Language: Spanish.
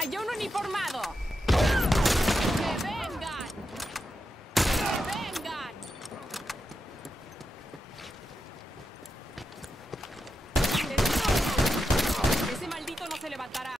¡Cayó un uniformado! ¡Que vengan! ¡Que vengan! ¡Ese maldito no se levantará!